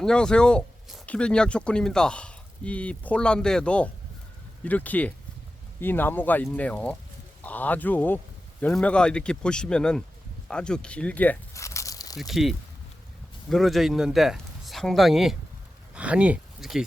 안녕하세요. 기백약초꾼입니다. 이 폴란드에도 이렇게 이 나무가 있네요. 아주 열매가 이렇게 보시면은 아주 길게 이렇게 늘어져 있는데 상당히 많이 이렇게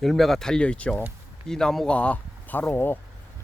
열매가 달려 있죠. 이 나무가 바로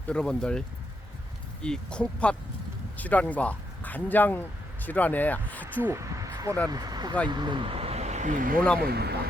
여러분들 이 콩팥 질환과 간장 질환에 아주 탁월한 효과가 있는 이 노나무입니다.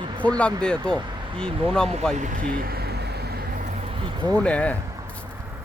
이 폴란드에도 이 노나무가 이렇게 이 공원에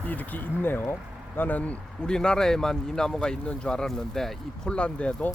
이렇게 있네요. 나는 우리나라에만 이 나무가 있는 줄 알았는데 이 폴란드에도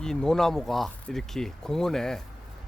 이 노나무가 이렇게 공원에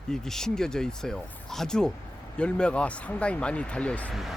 이렇게 심겨져 있어요. 아주 열매가 상당히 많이 달려 있습니다.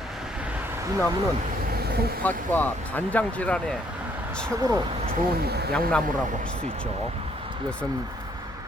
이 나무는 콩팥과 간장 질환에 최고로 좋은 약나무라고 할 수 있죠. 이것은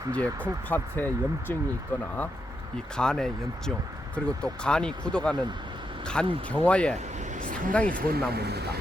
이제 콩팥에 염증이 있거나 이 간에 염증 그리고 또 간이 굳어가는 간 경화에 상당히 좋은 나무입니다.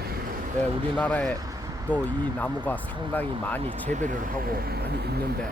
예, 우리나라에도 이 나무가 상당히 많이 재배를 하고 많이 있는데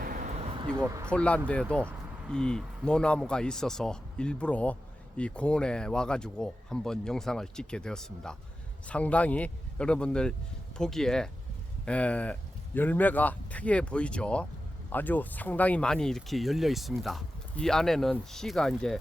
이곳 폴란드에도 이 노나무가 있어서 일부러 이 공원에 와가지고 한번 영상을 찍게 되었습니다. 상당히 여러분들 보기에 에, 열매가 특이해 보이죠. 아주 상당히 많이 이렇게 열려 있습니다. 이 안에는 씨가 이제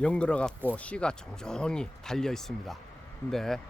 연결어 갖고 씨가 종종이 달려 있습니다. 근데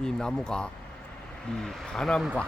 이 나무가 이 간암과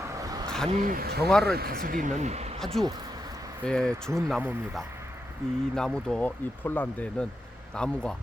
간 경화를 다스리는 아주 예, 좋은 나무입니다. 이 나무도 이 폴란드에는 나무가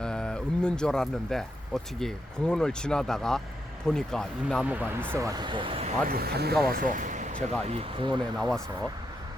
에, 없는 줄 알았는데 어떻게 공원을 지나다가 보니까 이 나무가 있어가지고 아주 반가워서 제가 이 공원에 나와서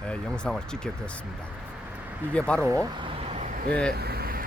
에, 영상을 찍게 됐습니다. 이게 바로 예,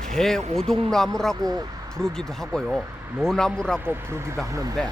개오동나무라고 부르기도 하고요, 노나무라고 부르기도 하는데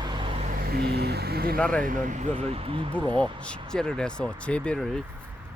이 우리나라에는 이거를 일부러 식재를 해서 재배를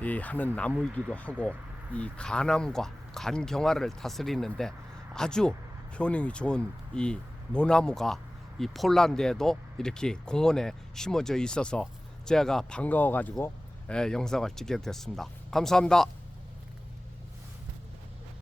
이 하는 나무이기도 하고 이 간암과 간 경화를 다스리는데 아주 효능이 좋은 이 노나무가 이 폴란드에도 이렇게 공원에 심어져 있어서 제가 반가워 가지고 영상을 찍게 됐습니다. 감사합니다.